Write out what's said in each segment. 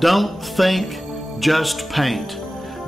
Don't think just paint.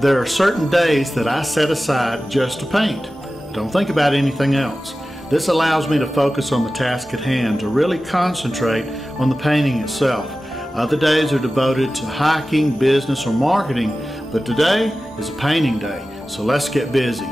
There are certain days that I set aside just to paint. Don't think about anything else. This allows me to focus on the task at hand, to really concentrate on the painting itself. Other days are devoted to hiking, business, or marketing, but today is a painting day, so let's get busy.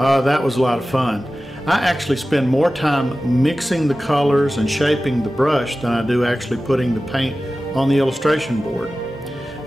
Uh, that was a lot of fun. I actually spend more time mixing the colors and shaping the brush than I do actually putting the paint on the illustration board.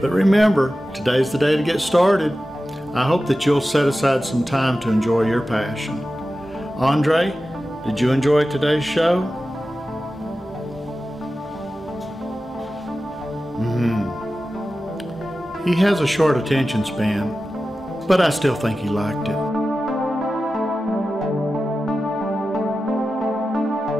But remember, today's the day to get started. I hope that you'll set aside some time to enjoy your passion. Andre, did you enjoy today's show? Mm. He has a short attention span, but I still think he liked it.